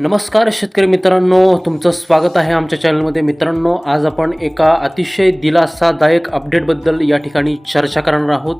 नमस्कार शेतकरी मित्रांनो तुमचं स्वागत आहे आमच्या चॅनलमध्ये. मित्रांनो आज आपण एका अतिशय दिलासादायक अपडेटबद्दल या ठिकाणी चर्चा करणार आहोत.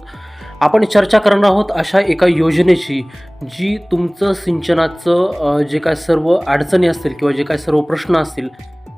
आपण चर्चा करणार आहोत अशा एका योजनेची जी तुमचं सिंचनाचं जे काय सर्व अडचणी असतील किंवा जे काय सर्व प्रश्न असतील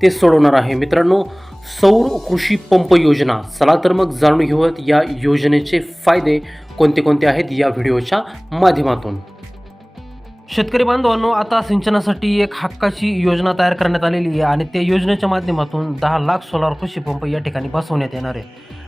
ते सोडवणार आहे. मित्रांनो सौर कृषी पंप योजना. चला तर मग जाणून घेऊयात या योजनेचे फायदे कोणते कोणते आहेत या व्हिडिओच्या माध्यमातून? शेतकरी बांधवांनो आता सिंचनासाठी एक हक्काची योजना तयार करण्यात आलेली आहे आणि त्या योजनेच्या माध्यमातून दहा लाख सोलार कृषी पंप या ठिकाणी बसवण्यात येणार आहे.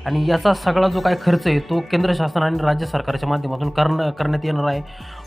आणि याचा सगळा जो काय खर्च आहे तो केंद्र शासन आणि राज्य सरकारच्या माध्यमातून करण करण्यात येणार आहे.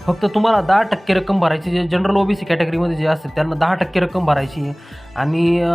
फक्त तुम्हाला दहा टक्के रक्कम भरायची जे जनरल ओबीसी कॅटेगरीमध्ये जे असतील त्यांना दहा टक्के रक्कम भरायची आहे. आणि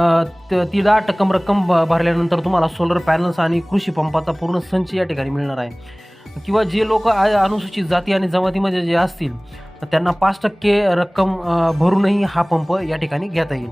त- ती दहा टक्कम रक्कम भ- भरल्यानंतर तुम्हाला सोलर पॅनल्स आणि कृषी पंपाचा पूर्ण संच या ठिकाणी मिळणार आहे. किंवा जे लोक अनुसूचित जाती आणि जमातीमध्ये जे असतील तर त्यांना पाच टक्के रक्कम भरूनही हा पंप या ठिकाणी घेता येईल.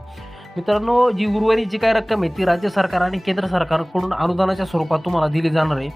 मित्रांनो जी उर्वरित जी काय रक्कम आहे ती राज्य सरकार आणि केंद्र सरकारकडून अनुदानाच्या स्वरूपात तुम्हाला दिली जाणार आहे.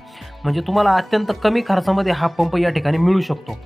म्हणजे तुम्हाला अत्यंत कमी खर्चामध्ये हा पंप या ठिकाणी मिळू शकतो.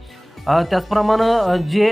त्याचप्रमाणे जे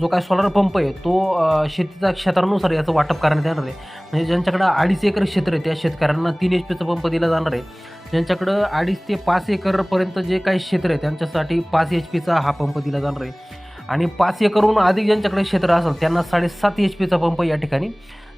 जो काय सोलार पंप आहे तो शेतीचा शेतीच्या क्षेत्रानुसार याचं वाटप करण्यात येणार आहे. म्हणजे ज्यांच्याकडं अडीच एकर क्षेत्र आहे त्या शेतकऱ्यांना तीन एच पीचा पंप दिला जाणार आहे. ज्यांच्याकडं अडीच ते पाच एकरपर्यंत जे काही क्षेत्र आहे त्यांच्यासाठी पाच एच पीचा हा पंप दिला जाणार आहे. आणि पाच एकरहून अधिक ज्यांच्याकडे क्षेत्र असेल त्यांना साडेसात एच पीचा पंप या ठिकाणी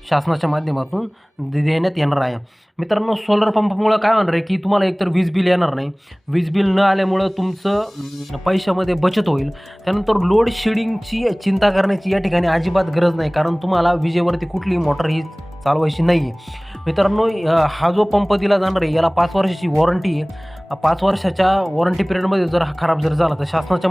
शासनाच्या माध्यमातून दे- देण्यात येणार आहे. मित्रांनो सोलर पंपामुळं काय होणार आहे की तुम्हाला एकतर वीज बिल येणार नाही. वीज बिल न आल्यामुळं तुमचं पैशामध्ये बचत होईल. त्यानंतर लोड शेडिंगची चिंता करण्याची या ठिकाणी अजिबात गरज नाही कारण तुम्हाला विजेवरती कुठलीही मोटर ही चालवायची नाही आहे मित्रांनो हा जो पंप दिला जाणार आहे याला पाच वर्षाची वॉरंटी आहे. पाच वर्षाच्या वॉरंटी पिरियडमध्ये जर हा खराब जर झाला तर शासनाच्या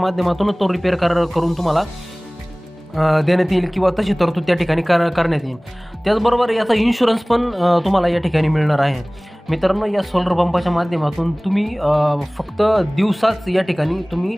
माध्यमातूनच तो रिपेअर कर करून तुम्हाला देण्यात येईल किंवा तशी तरतूद त्या ठिकाणी कर करण्यात येईल. त्याचबरोबर याचा इन्शुरन्स पण तुम्हाला या ठिकाणी मिळणार आहे. मित्रांनो या सोलर पंपाच्या माध्यमातून तुम्ही फक्त दिवसाच या ठिकाणी तुम्ही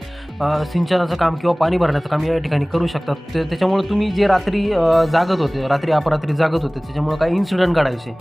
सिंचनाचं काम किंवा पाणी भरण्याचं काम या ठिकाणी करू शकता ते त्याच्यामुळे तुम्ही जे रात्री जागत होते रात्री अपरात्री जागत होते त्याच्यामुळे काही इन्सिडेंट घडायचे.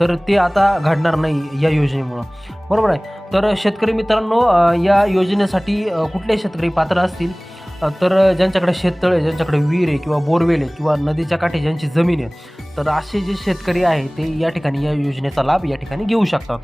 तर ते आता घडणार नाही या योजनेमुळं. बरोबर आहे? तर शेतकरी मित्रांनो या योजनेसाठी कुठले शेतकरी पात्र असतील? तर ज्यांच्याकडे शेततळ आहे ज्यांच्याकडे विहीर आहे किंवा बोरवेल आहे किंवा नदीच्या काठी ज्यांची जमीन आहे तर असे जे शेतकरी आहे ते या ठिकाणी या योजनेचा लाभ या ठिकाणी घेऊ शकतात.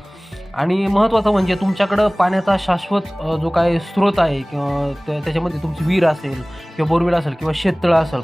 आणि महत्त्वाचं म्हणजे तुमच्याकडं पाण्याचा शाश्वत जो काय स्रोत आहे किंवा त्या- त्याच्यामध्ये तुमची विहीर असेल किंवा बोरवेल असेल किंवा शेततळं असेल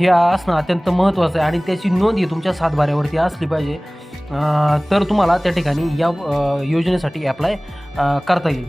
हे असणं अत्यंत महत्त्वाचं आहे. आणि त्याची नोंद ही तुमच्या सातबाऱ्यावरती असली पाहिजे. तर तुम्हाला त्या ठिकाणी या योजनेसाठी ॲप्लाय करता येईल.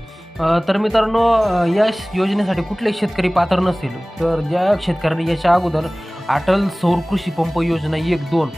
तर मित्रांनो या श- योजनेसाठी कुठले शेतकरी पात्र नसतील तर ज्या शेतकऱ्यांनी याच्या अगोदर अटल सौर कृषी पंप योजना एक दोन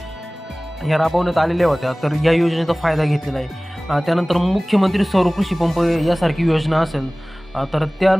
ह्या राबवण्यात आलेल्या होत्या तर या योजनेचा फायदा घेतलेला आहे. त्यानंतर मुख्यमंत्री सौर कृषी पंप यासारखी योजना असेल तर त्या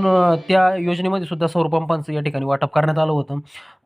त्या योजनेमध्ये सुद्धा सौरपंपांचं या ठिकाणी वाटप करण्यात आलं होतं.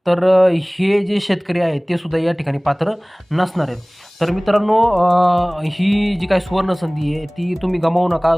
तर हे जे शेतकरी आहेत ते सुद्धा या ठिकाणी पात्र नसणार आहेत. तर मित्रांनो ही जी काय सुवर्ण संधी आहे ती तुम्ही गमावू नका.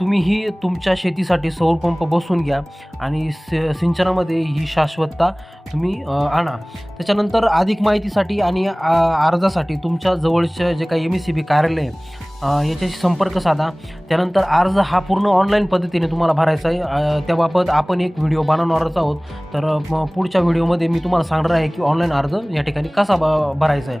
तुम्ही ही तुमच्या शेतीसाठी सौर पंप घ्या आणि स सिंचनामध्ये ही शाश्वतता तुम्ही आणा. त्याच्यानंतर अधिक माहितीसाठी आणि आ, अर्जासाठी तुमच्या जवळच्या जे काही एम एस सी बी कार्यालय आहे याच्याशी संपर्क साधा. त्यानंतर अर्ज हा पूर्ण ऑनलाईन पद्धतीने तुम्हाला भरायचा आहे. त्याबाबत आपण एक व्हिडिओ बनवणारच आहोत. तर पुढच्या व्हिडिओमध्ये मी तुम्हाला सांगणार आहे की ऑनलाईन अर्ज या ठिकाणी कसा ब भरायचा आहे.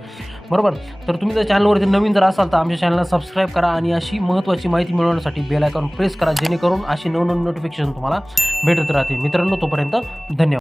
बरोबर? तर तुम्ही जर चॅनलवरती नवीन जर असाल तर आमच्या चॅनलला सबस्क्राईब करा आणि अशी महत्त्वाची माहिती मिळवण्यासाठी बेल आयकॉन प्रेस करा जेणेकरून अशी नवनवीन नोटिफिकेशन तुम्हाला भेटत राहते मित्रांनो तोपर्यंत धन्यवाद.